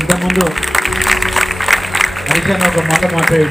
ఇంతకుముందు హరీష్ ఒక మాట మాట్లాడి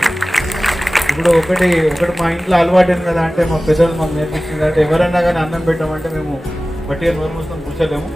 ఇప్పుడు ఒకటి ఒకటి మా ఇంట్లో అలవాటు కదా అంటే మా పెద్దలు మాకు నేర్పించింది అంటే ఎవరైనా కానీ అన్నం పెట్టామంటే మేము పట్టిగా నోరు మూసుకొని కూర్చోలేము.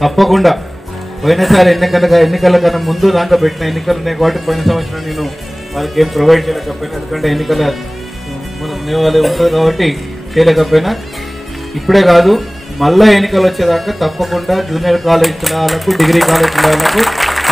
తప్పకుండా పోయినసారి ఎన్నికల ఎన్నికల కన్నా ముందు దాంట్లో పెట్టిన ఎన్నికలు ఉన్నాయి కాబట్టి పోయిన సంవత్సరం నేను వాళ్ళకి ఏం ప్రొవైడ్ చేయలేకపోయినా. ఎందుకంటే ఎన్నికల వాళ్ళు ఉంటుంది కాబట్టి చేయలేకపోయినా. ఇప్పుడే కాదు మళ్ళీ ఎన్నికలు వచ్చేదాకా తప్పకుండా జూనియర్ కాలేజ్ పిల్లలకు డిగ్రీ కాలేజ్ పిల్లలకు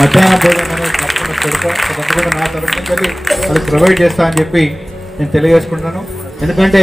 మధ్యాహ్న భోజనం అనేది తప్పకుండా పెడతా. తప్పకుండా నా తరఫు నుంచి వెళ్ళి వాళ్ళకి ప్రొవైడ్ చేస్తా అని చెప్పి నేను తెలియజేసుకుంటున్నాను ఎందుకంటే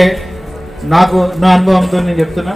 నాకు నా అనుభవంతో నేను చెప్తున్నా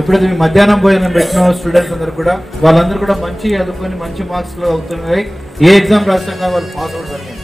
ఎప్పుడైతే మీ మధ్యాహ్నం భోజనం పెట్టిన స్టూడెంట్స్ అందరూ కూడా వాళ్ళందరూ కూడా మంచి చదువుకొని మంచి మార్క్స్లో అవుతున్నాయి. ఏ ఎగ్జామ్ రాష్ట్రంగా వాళ్ళు పాస్ అవుట్ జరిగింది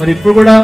మరి ఇప్పుడు కూడా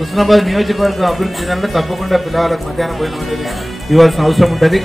హుస్నాబాద్ నియోజకవర్గం అభివృద్ధి చెందాలంటే తప్పకుండా పిల్లలకు మధ్యాహ్నం భోజనం అనేది ఇవ్వాల్సిన అవసరం ఉంటుంది.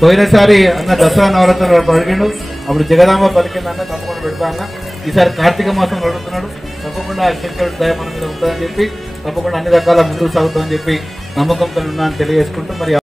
పోయినసారి అన్న దసరా నవరాత్రులు అడిగిండు. అప్పుడు జగదాంబ పలికిందన్న తప్పకుండా పెడతా అన్న. ఈసారి కార్తీక మాసం అడుగుతున్నాడు తప్పకుండా ఆ శంకరుడు దయ మన మీద ఉంటుందని చెప్పి తప్పకుండా అన్ని రకాల ముందుకు సాగుతామని చెప్పి నమ్మకంతో ఉన్నా అని తెలియజేసుకుంటూ మరి